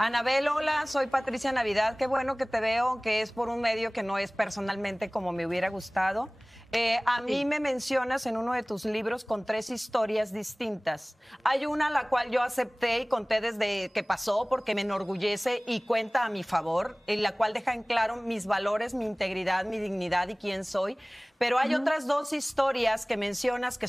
Anabel, hola, soy Patricia Navidad. Qué bueno que te veo, que es por un medio que no es personalmente como me hubiera gustado. Eh, a mí me mencionas en uno de tus libros con tres historias distintas. Hay una la cual yo acepté y conté desde que pasó porque me enorgullece y cuenta a mi favor, en la cual deja en claro mis valores, mi integridad, mi dignidad y quién soy. Pero hay otras dos historias que mencionas que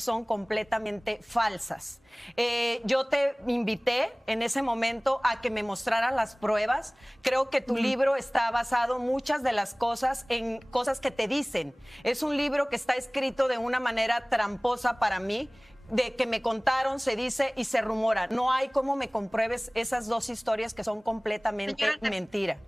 son completamente falsas. Eh, yo te invité en ese momento a que me mostraras las pruebas. Creo que tu libro está basado muchas de las cosas en cosas que te dicen. Es un libro que está escrito de una manera tramposa para mí de que me contaron, se dice y se rumora. No hay cómo me compruebes esas dos historias que son completamente mentira.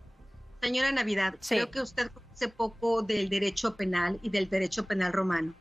Señora Navidad, creo que usted conoce poco del derecho penal y del derecho penal romano.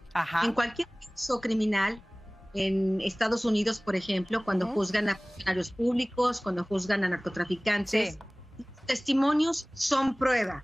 En cualquier caso criminal, en Estados Unidos, por ejemplo, cuando juzgan a funcionarios públicos, cuando juzgan a narcotraficantes, testimonios son prueba.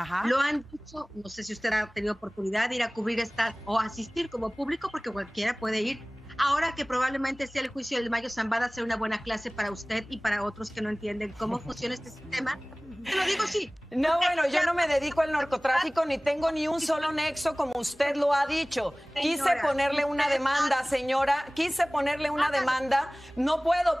Lo han dicho, no sé si usted ha tenido oportunidad de ir a cubrir esta o asistir como público, porque cualquiera puede ir. Ahora que probablemente sea el juicio del Mayo Zambada, ser una buena clase para usted y para otros que no entienden cómo funciona este sistema, te lo digo sí. No, bueno, yo no me dedico al narcotráfico ni tengo ni un solo nexo como usted lo ha dicho. Quise ponerle una demanda, señora, quise ponerle una demanda. No puedo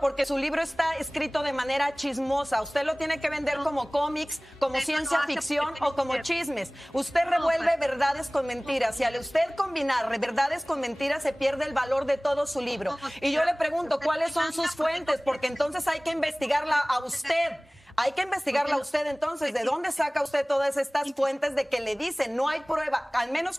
porque su libro está escrito de manera chismosa. Usted lo tiene que vender como cómics, como ciencia ficción o como chismes. Usted revuelve verdades con mentiras y al usted combinar verdades con mentiras se pierde el valor de todo su libro. Y yo le pregunto, ¿cuáles son sus fuentes? Porque entonces hay que investigarla a usted. Hay que investigarla usted entonces. ¿De dónde saca usted todas estas fuentes de que le dicen no hay prueba? Al menos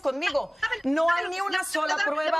conmigo, no hay ni una sola prueba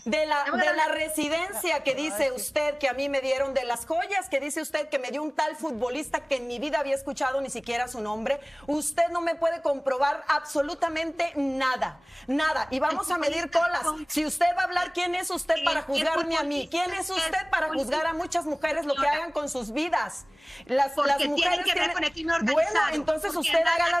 de la, de la residencia que dice usted que a mí me dieron, de las joyas que dice usted que me dio un tal futbolista que en mi vida había escuchado ni siquiera su nombre. Usted no me puede comprobar absolutamente nada, nada. Y vamos a medir colas. Si usted va a hablar, ¿quién es usted para juzgarme a mí? ¿Quién es usted para juzgar a muchas mujeres lo que hagan con sus vidas? Las, las mujeres que ver con el crimen organizado. Bueno, entonces usted haga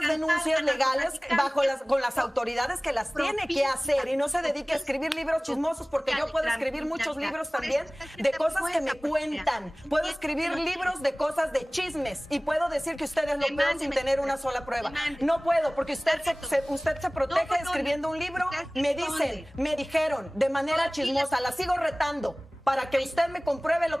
las denuncias legales bajo las, con las autoridades que las tiene que hacer y no se dedique a escribir libros chismosos porque yo puedo escribir muchos libros también de cosas que me cuentan. Puedo escribir libros de cosas de chismes y puedo decir que ustedes lo pueden sin tener una sola prueba. No puedo porque usted se, usted se protege escribiendo un libro. Me dicen, me dijeron de manera chismosa, la sigo retando para que usted me compruebe lo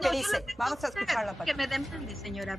que dice. Vamos a escucharla. Que me demande, señora.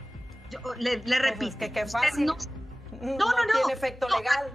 Yo le, le pues repito. que qué fácil. No, no, no, no. Tiene efecto legal.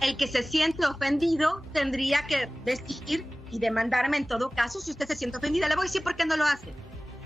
el que se siente ofendido tendría que decir y demandarme en todo caso si usted se siente ofendida. Le voy a decir por qué no lo hace.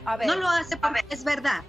A ver, no lo hace porque es verdad.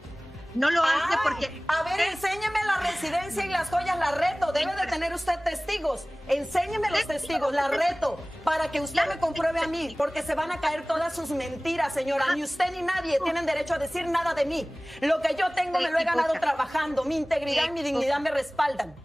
No lo hace porque. A ver, enséñeme la residencia y las joyas, la reto. Debe de tener usted testigos. Enséñeme los testigos, la reto, para que usted me compruebe a mí, porque se van a caer todas sus mentiras, señora. Ni usted ni nadie tienen derecho a decir nada de mí. Lo que yo tengo me lo he ganado trabajando. Mi integridad y mi dignidad me respaldan.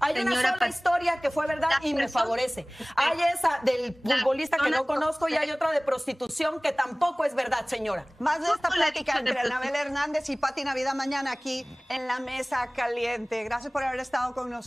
Hay una sola historia que fue verdad y me favorece. Hay esa del futbolista que no conozco y hay otra de prostitución que tampoco es verdad, señora. Más de esta plática entre Anabel Hernández y Pati Navidad mañana aquí en la mesa caliente. Gracias por haber estado con nosotros.